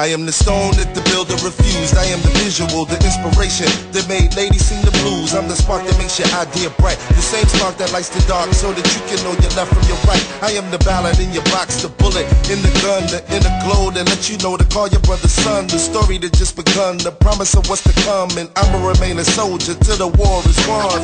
I am the stone that the builder refused. I am the visual, the inspiration that made ladies sing the blues. I'm the spark that makes your idea bright. The same spark that lights the dark so that you can know your left from your right. I am the ballad in your box, the bullet in the gun, the inner glow that let you know to call your brother son. The story that just begun, the promise of what's to come. And I'ma remain a soldier till the war is won.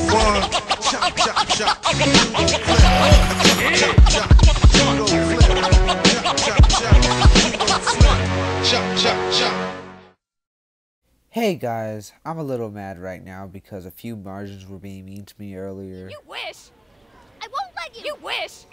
Chop, chop. Chop, chop, Hey guys, I'm a little mad right now because a few margins were being mean to me earlier. You wish! I won't let you! You wish!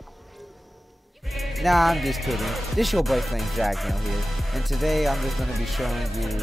Nah, I'm just kidding. This your boy Flame Dragneel here, and today I'm just going to be showing you,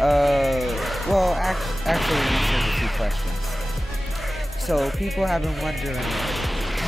uh, well, act actually answering a few questions. So, people have been wondering,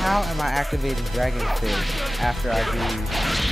how am I activating Dragon Fist after I do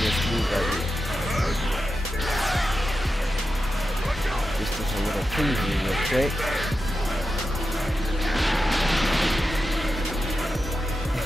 this move right here? This is a little preview real quick.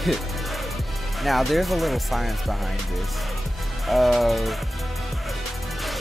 now, there's a little science behind this. Uh,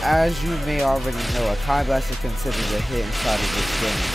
as you may already know, a Ki Blast is considered a hit inside of this game.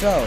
So,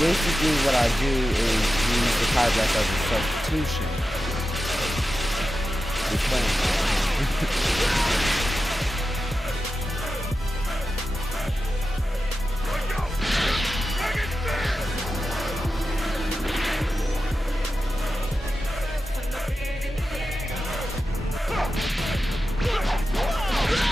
basically what I do is use the Ki Blast as a substitution.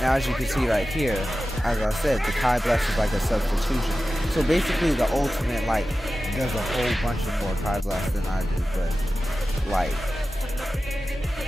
Now as you can see right here, as I said, the Ki Blast is like a substitution. So basically the ultimate like does a whole bunch of more Ki Blast than I do, but like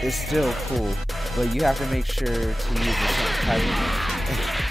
it's still cool. But you have to make sure to use the certain type of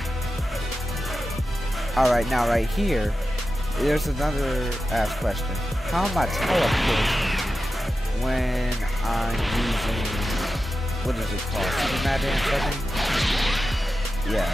Alright, now right here, there's another asked question. How am I teleporting when I'm using what is it called? Super Dance? Yeah.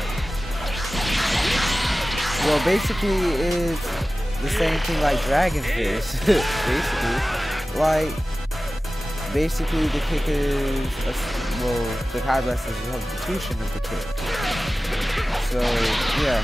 Well, basically, it's the same thing like Dragon Fist. basically, like basically the kick is a, well, the Ki Blast is a substitution of the kick. So yeah,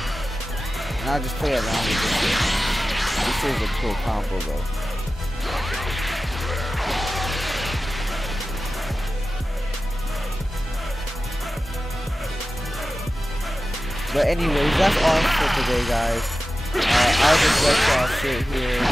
and I just play around with this. This is a cool combo though. But anyways, that's all for today, guys. Uh, I'll just let y'all sit here and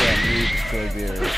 yeah, destroy beers.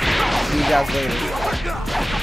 See you guys later.